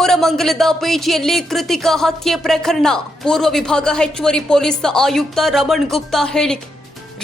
ಕೋರಮಂಗಲದ ಪಿಜಿಯಲ್ಲಿ ಕೃತಿಕ ಹತ್ಯೆ ಪ್ರಕರಣ. ಪೂರ್ವ ವಿಭಾಗ ಹೆಚ್ಚುವರಿ ಪೊಲೀಸ್ ಆಯುಕ್ತ ರಮಣ್ ಗುಪ್ತಾ ಹೇಳಿಕೆ.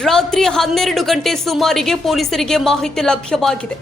ರಾತ್ರಿ ಹನ್ನೆರಡು ಗಂಟೆ ಸುಮಾರಿಗೆ ಪೊಲೀಸರಿಗೆ ಮಾಹಿತಿ ಲಭ್ಯವಾಗಿದೆ.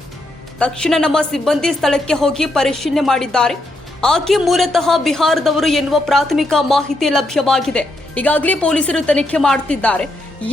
ತಕ್ಷಣ ನಮ್ಮ ಸಿಬ್ಬಂದಿ ಸ್ಥಳಕ್ಕೆ ಹೋಗಿ ಪರಿಶೀಲನೆ ಮಾಡಿದ್ದಾರೆ. ಆಕೆ ಮೂಲತಃ ಬಿಹಾರದವರು ಎನ್ನುವ ಪ್ರಾಥಮಿಕ ಮಾಹಿತಿ ಲಭ್ಯವಾಗಿದೆ. ಈಗಾಗಲೇ ಪೊಲೀಸರು ತನಿಖೆ ಮಾಡುತ್ತಿದ್ದಾರೆ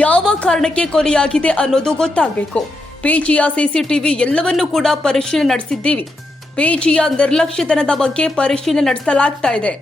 ಯಾವ ಕಾರಣಕ್ಕೆ ಕೊಲೆಯಾಗಿದೆ ಅನ್ನೋದು ಗೊತ್ತಾಗಬೇಕು. ಪಿಜಿಯ ಸಿಸಿಟಿವಿ ಎಲ್ಲವನ್ನೂ ಕೂಡ ಪರಿಶೀಲನೆ ನಡೆಸಿದ್ದೀವಿ. ಪಿಜಿಯ ನಿರ್ಲಕ್ಷ್ಯತನದ ಬಗ್ಗೆ ಪರಿಶೀಲನೆ ನಡೆಸಲಾಗ್ತಾ ಇದೆ.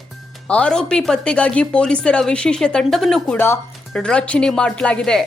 ಆರೋಪಿ ಪತ್ತೆಗಾಗಿ ಪೊಲೀಸರ ವಿಶೇಷ ತಂಡವನ್ನು ಕೂಡ ರಚನೆ ಮಾಡಲಾಗಿದೆ.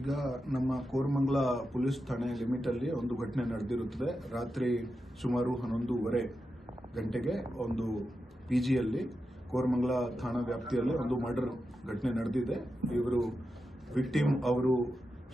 ಈಗ ನಮ್ಮ ಕೋರಮಂಗಲ ಪೊಲೀಸ್ ಠಾಣೆ ಲಿಮಿಟಲ್ಲಿ ಒಂದು ಘಟನೆ ನಡೆದಿರುತ್ತದೆ. ರಾತ್ರಿ ಸುಮಾರು ಹನ್ನೊಂದೂವರೆ ಗಂಟೆಗೆ ಒಂದು ಪಿ ಜಿಯಲ್ಲಿ ಕೋರಮಂಗಲ ಠಾಣಾ ವ್ಯಾಪ್ತಿಯಲ್ಲಿ ಒಂದು ಮರ್ಡರ್ ಘಟನೆ ನಡೆದಿದೆ. ಇವರು ವಿಕ್ಟಿಮ್ ಅವರು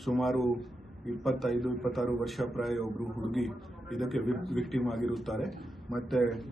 ಸುಮಾರು ಇಪ್ಪತ್ತೈದು ಇಪ್ಪತ್ತಾರು ವರ್ಷ ಪ್ರಾಯ ಒಬ್ಬರು ಹುಡುಗಿ ಇದಕ್ಕೆ ವಿಕ್ಟಿಮ್ ಆಗಿರುತ್ತಾರೆ. ಮತ್ತೆ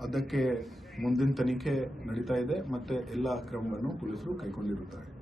ಅದಕ್ಕೆ ಮುಂದಿನ ತನಿಖೆ ನಡೀತಾ ಇದೆ. ಮತ್ತೆ ಎಲ್ಲ ಕ್ರಮವನ್ನು ಪೊಲೀಸರು ಕೈಗೊಂಡಿರುತ್ತಾರೆ.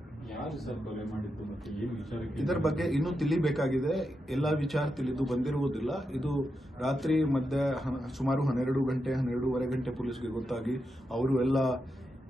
ಇದರ ಬಗ್ಗೆ ಇನ್ನೂ ತಿಳಿಬೇಕಾಗಿದೆ. ಎಲ್ಲ ವಿಚಾರ ತಿಳಿದು ಬಂದಿರುವುದಿಲ್ಲ. ಇದು ರಾತ್ರಿ ಮಧ್ಯ ಸುಮಾರು ಹನ್ನೆರಡು ಗಂಟೆ ಹನ್ನೆರಡೂವರೆ ಗಂಟೆ ಪೊಲೀಸ್ಗೆ ಗೊತ್ತಾಗಿ ಅವರು ಎಲ್ಲ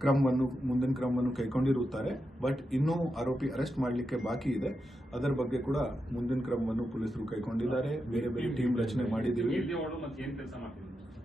ಕ್ರಮವನ್ನು ಮುಂದಿನ ಕ್ರಮವನ್ನು ಕೈಗೊಂಡಿರುತ್ತಾರೆ. ಬಟ್ ಇನ್ನೂ ಆರೋಪಿ ಅರೆಸ್ಟ್ ಮಾಡಲಿಕ್ಕೆ ಬಾಕಿ ಇದೆ. ಅದರ ಬಗ್ಗೆ ಕೂಡ ಮುಂದಿನ ಕ್ರಮವನ್ನು ಪೊಲೀಸರು ಕೈಗೊಂಡಿದ್ದಾರೆ. ಬೇರೆ ಬೇರೆ ಟೀಮ್ ರಚನೆ ಮಾಡಿದ್ದೀವಿ.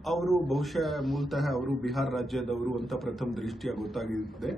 ಅವರು ಬಹುಶಃ ಮೂಲತಃ ಅವರು ಬಿಹಾರ್ ರಾಜ್ಯದವರು ಅಂತ ಪ್ರಥಮ ದೃಷ್ಟಿಯ ಗೊತ್ತಾಗಿದೆ.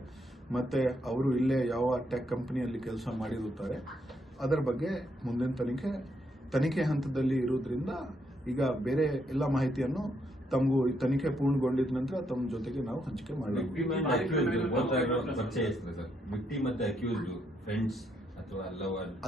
ಮತ್ತೆ ಅವರು ಇಲ್ಲೇ ಯಾವ ಟೆಕ್ ಕಂಪನಿಯಲ್ಲಿ ಕೆಲಸ ಮಾಡಿರುತ್ತಾರೆ. ಅದರ ಬಗ್ಗೆ ಮುಂದಿನ ತನಿಖೆ ತನಿಖೆ ಹಂತದಲ್ಲಿ ಇರುವುದರಿಂದ ಈಗ ಬೇರೆ ಎಲ್ಲ ಮಾಹಿತಿಯನ್ನು ತಮಗೂ ಈ ತನಿಖೆ ಪೂರ್ಣಗೊಂಡಿದ ನಂತರ ತಮ್ಮ ಜೊತೆಗೆ ನಾವು ಹಂಚಿಕೆ ಮಾಡಲಾಗುವುದು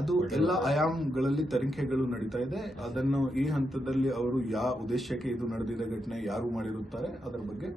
ಅದು ಎಲ್ಲ ಆಯಾಮಗಳಲ್ಲಿ ತನಿಖೆಗಳು ನಡೀತಾ ಇದೆ. ಅದನ್ನು ಈ ಹಂತದಲ್ಲಿ ಅವರು ಯಾವ ಉದ್ದೇಶಕ್ಕೆ ಇದು ನಡೆದಿದೆ ಘಟನೆ ಯಾರು ಮಾಡಿರುತ್ತಾರೆ ಅದರ ಬಗ್ಗೆ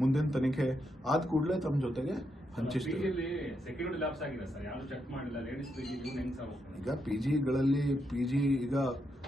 ಮುಂದಿನ ತನಿಖೆ ಆದ ಕೂಡಲೇ ತಮ್ಮ ಜೊತೆಗೆ ಹಂಚಿಸ್ತೀವಿ. ಪಿಜಿಯಲ್ಲಿ ಸೆಕ್ಯೂರಿಟಿ ಲ್ಯಾಬ್ಸ್ ಆಗಿದೆ ಸರ್. ಯಾರು ಚೆಕ್ ಮಾಡಿಲ್ಲ ಲೇಡೀಸ್ ಪಿಜಿ ನೀವು ಹೆಂಗ್ ಸರ್ ಈಗ ಪಿ ಜಿಗಳಲ್ಲಿ ಪಿ ಜಿ ಈಗ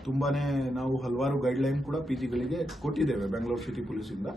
ತುಂಬಾನೇ ನಾವು ಹಲವಾರು ಗೈಡ್ಲೈನ್ ಕೂಡ ಪಿ ಜಿಗಳಿಗೆ ಕೊಟ್ಟಿದ್ದೇವೆ ಬೆಂಗಳೂರು ಸಿಟಿ ಪೊಲೀಸಿಂದ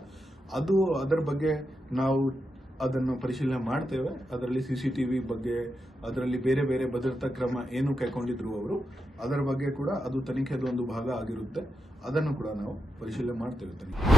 ಅದು ಅದರ ಬಗ್ಗೆ ನಾವು ಅದನ್ನು ಪರಿಶೀಲನೆ ಮಾಡ್ತೇವೆ. ಅದರಲ್ಲಿ ಸಿ ಬಗ್ಗೆ, ಅದರಲ್ಲಿ ಬೇರೆ ಬೇರೆ ಭದ್ರತಾ ಕ್ರಮ ಏನು ಕೈಗೊಂಡಿದ್ರು ಅವರು, ಅದರ ಬಗ್ಗೆ ಕೂಡ ಅದು ತನಿಖೆದ ಒಂದು ಭಾಗ ಆಗಿರುತ್ತೆ. ಅದನ್ನು ಕೂಡ ನಾವು ಪರಿಶೀಲನೆ ಮಾಡ್ತೇವೆ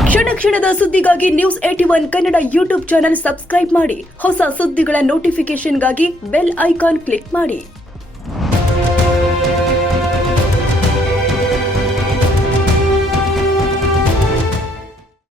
ಕ್ಷಣ ಕ್ಷಣದ ಸುದ್ದಿಗಾಗಿ news A T one Kannada YouTube channel subscribe ಮಾಡಿ. ಹೊಸ ಸುದ್ದಿಗಳ ನೋಟಿಫಿಕೇಶನ್ಗಾಗಿ ಬೆಲ್ ಐಕಾನ್ ಕ್ಲಿಕ್ ಮಾಡಿ.